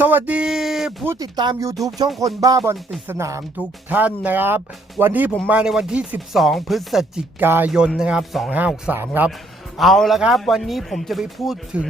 สวัสดีผู้ติดตาม YouTube ช่องคนบ้าบอลติดสนามทุกท่านนะครับ วันนี้ผมมาในวันที่ 12 พฤศจิกายนนะครับ 2563 ครับ เอาละครับ วันนี้ผมจะไปพูดถึง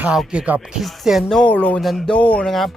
ข่าวเกี่ยวกับคริสเตียโนโรนัลโดนะครับ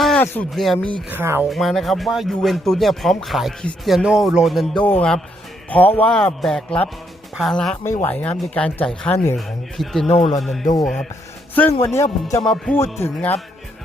ล่าสุดเนี่ยมีข่าวออกมานะครับว่ายูเวนตุสเนี่ยพร้อมขายคริสเตียโนโรนัลโดครับ เพราะว่าแบกรับภาระไม่ไหวนะครับในการจ่ายค่าเหนื่อยของคริสเตียโนโรนัลโดครับซึ่งวันนี้ผมจะมาพูดถึงครับ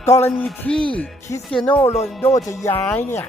กรณีที่คริสเตียโนโรนโดจะย้ายเนี่ย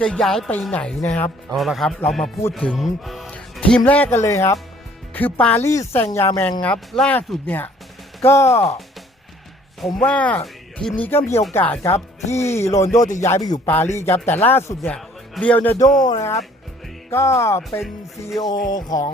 จะย้ายไปไหนนะครับ เอาละครับ เรามาพูดถึงทีมแรกกันเลยครับ คือปารีสแซงต์แยาแมงครับ ล่าสุดเนี่ย ก็ผมว่าทีมนี้ก็มีโอกาสครับ ที่โรนโดจะย้ายไปอยู่ปารีสครับ แต่ล่าสุดเนี่ยเลียนาโดนะครับ ก็เป็น CEO ของ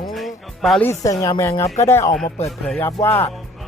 ปารีสแซงต์แยาร์แมงครับ ก็ได้ออกมาเปิดเผยครับว่า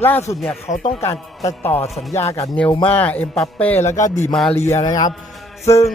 ล่าสุดเนี่ยเขาต้องการจะต่อสัญญากับเนลมาเอ็มปัปเป้แล้วก็ดีมาเรียนะครับ ซึ่ง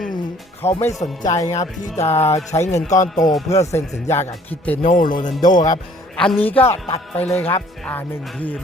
เขาไม่สนใจครับที่จะใช้เงินก้อนโตเพื่อเซ็นสัญญากับคิเตโนโรนัลโดครับ อันนี้ก็ตัดไปเลยครับ อ่าหนึ่งทีม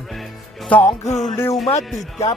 สองคือริวมาดริดครับ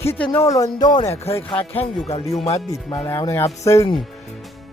คิเตโนโรนัลโดเนี่ยเคยค้าแข่งอยู่กับริวมาดริดมาแล้วนะครับ ซึ่ง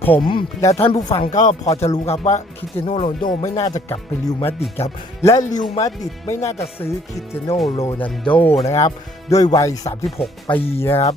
ผมและท่านผู้ฟังก็พอจะรู้ครับว่าคริสเตยโนโรนัลโดไม่น่าจะกลับไปริวมาดริดครับ และริวมาดริดไม่น่าจะซื้อคริสเตยโนโรนัลโดนะครับ ด้วยวัย 36 ปีนะครับ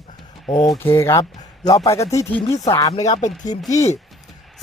โอเคครับ เราไปกันที่ทีมที่ 3 นะครับ เป็นทีมที่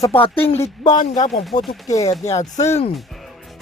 สปอร์ติ้งลิสบอนครับของโปรตุเกสเนี่ย ซึ่ง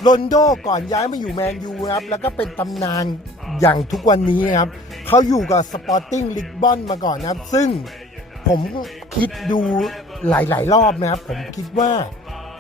โรนโดก่อนย้ายมาอยู่แมนยูครับ แล้วก็เป็นตำนานอย่างทุกวันนี้ครับเขาอยู่กับสปอร์ติ้งลิสบอนมาก่อนนะครับ ซึ่ง ผมคิดดูหลาย ๆ รอบนะครับ ผมคิดว่า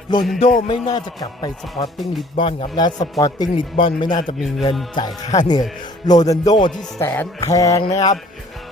โรนโดไม่น่าจะกลับไปสปอร์ติ้งลิสบอนครับ และสปอร์ติ้งลิสบอนไม่น่าจะมีเงินจ่ายค่าเหนื่อยโรนัลโดที่แสนแพงนะครับ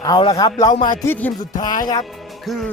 เอาละครับ เรามาที่ทีมสุดท้ายครับ คือ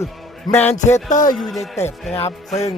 แมนเชสเตอร์ยูไนเต็ดนะครับ ซึ่ง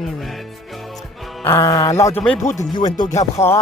อ่าเราจะไม่พูดถึงยูเวนตุสครับเพราะ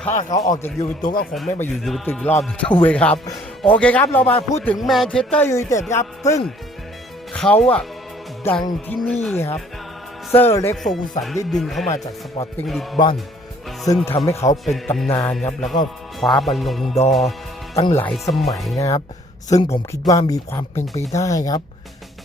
ถ้าเขาออกจากยูเวนตุสก็คงไม่มาอยู่ยูเวนตุสอีกรอบนึงถูกไหมครับ โอเคครับ เรามาพูดถึงแมนเชสเตอร์ยูไนเต็ดครับ ซึ่ง เขาอะดังที่นี่ครับ เซอร์เล็กโฟกุสันได้ดึงเข้ามาจากสปอร์ติ้งลิสบอนซึ่งทำให้เขาเป็นตำนานครับ แล้วก็คว้าบอลลงดอตั้งหลายสมัยนะครับ ซึ่งผมคิดว่ามีความเป็นไปได้ครับ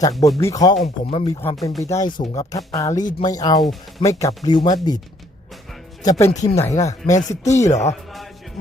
จากบทวิเคราะห์ของผมมันมีความเป็นไปได้สูงครับ ถ้าปารีสไม่เอาไม่กลับริวมาดริดจะเป็นทีมไหนล่ะแมนซิตี้เหรอ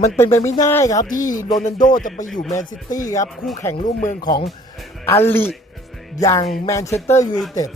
มันเป็นไปไม่ได้ครับที่โรนัลโดจะไปอยู่แมนซิตี้ครับ คู่แข่งร่วมเมืองของอาลี อย่างแมนเชสเตอร์ยูไนเต็ด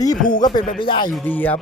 ลิเวอร์พูลก็เป็นไปไม่ได้อยู่ดีครับ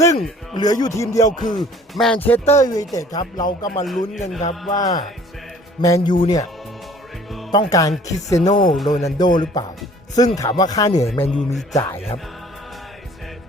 ซึ่งเหลืออยู่ทีมเดียวคือแมนเชสเตอร์ยูไนเต็ดครับ เราก็มาลุ้นกันครับว่าแมนยูเนี่ย ต้องการคริสเตียโนโรนัลโดหรือเปล่า ซึ่งถามว่าค่าเหนื่อยแมนยูมีจ่ายครับ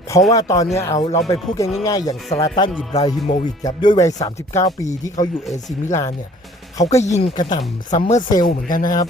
เพราะว่าตอนนี้เอาเราไปพูดกันง่ายๆ อย่างสลาตันอิบราฮิโมวิชครับ ด้วยวัย 39 ปีที่เขาอยู่เอซิมิลานเนี่ยเขาก็ยิงกระหน่ำซัมเมอร์เซลเหมือนกันนะครับ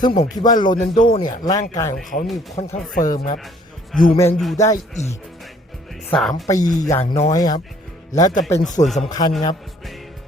ซึ่งผมคิดว่าโรนัลโดเนี่ยร่างกายของเขานี่ค่อนข้างเฟิร์มครับ อยู่แมนยูได้อีก 3 ปีอย่างน้อยครับ และจะเป็นส่วนสำคัญครับ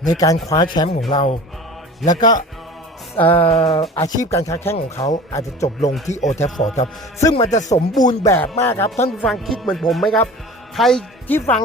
ในการคว้าแชมป์ของเรา แล้วก็อาชีพการค้าแข่งของเขาอาจจะจบลงที่โอเทฟฟอร์ดครับ ซึ่งมันจะสมบูรณ์แบบมากครับ ท่านผู้ฟังคิดเหมือนผมไหมครับ ใครที่ฟัง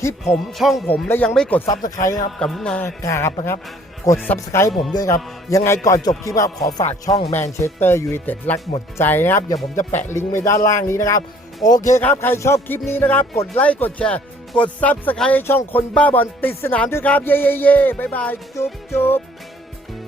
คลิปผมช่องผมและยังไม่กดซับสไครต์ครับกับนากราบนะครับ กด Subscribe ผมด้วยครับ ยังไงก่อนจบคลิปครับขอฝากช่องแมนเชสเตอร์ยูไนเต็ดรักหมดใจนะครับ เดี๋ยวผมจะแปะลิงก์ไว้ด้านล่างนี้นะครับ โอเคครับ ใครชอบคลิปนี้นะครับ กดไลค์กดแชร์ กด Subscribe ให้ช่องคนบ้าบอลติดสนามด้วยครับ เย่เย่เย่บายบาย จุ๊บจุ๊บ